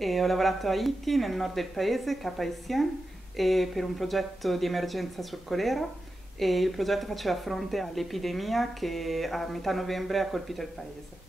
e ho lavorato a Haiti, nel nord del paese, Cap Haitien, per un progetto di emergenza sul colera e il progetto faceva fronte all'epidemia che a metà novembre ha colpito il paese.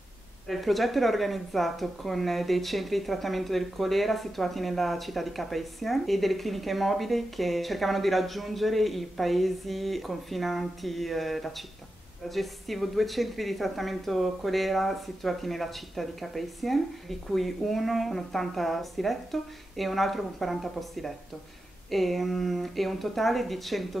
Il progetto era organizzato con dei centri di trattamento del colera situati nella città di Cap Haitien e delle cliniche mobili che cercavano di raggiungere i paesi confinanti eh, la città. Gestivo due centri di trattamento colera situati nella città di Cap Haitien, di cui uno con 80 posti letto e un altro con 40 posti letto, e, mm, e un totale di 100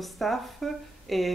staff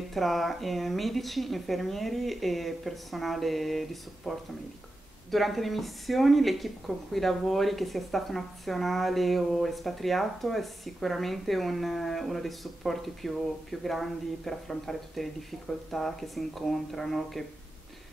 tra eh, medici, infermieri e personale di supporto medico. Durante le missioni l'equipe con cui lavori, che sia staff nazionale o espatriato, è sicuramente un, uno dei supporti più, più, grandi per affrontare tutte le difficoltà che si incontrano, che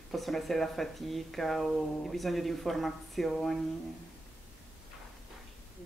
possono essere la fatica o il bisogno di informazioni.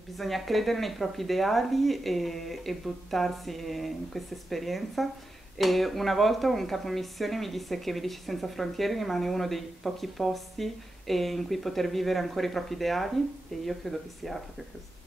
Bisogna credere nei propri ideali e, e buttarsi in questa esperienza. E una volta un capo missione mi disse che Medici Senza Frontiere rimane uno dei pochi posti e in cui poter vivere ancora i propri ideali e io credo che sia proprio così.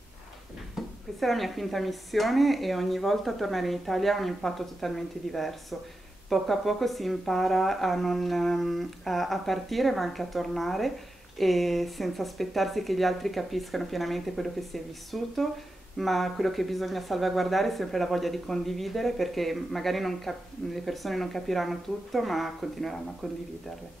Questa è la mia quinta missione e ogni volta tornare in Italia ha un impatto totalmente diverso. Poco a poco si impara a, non, ehm, a, a partire ma anche a tornare e senza aspettarsi che gli altri capiscano pienamente quello che si è vissuto, ma quello che bisogna salvaguardare è sempre la voglia di condividere perché magari cap- le persone non capiranno tutto ma continueranno a condividerle.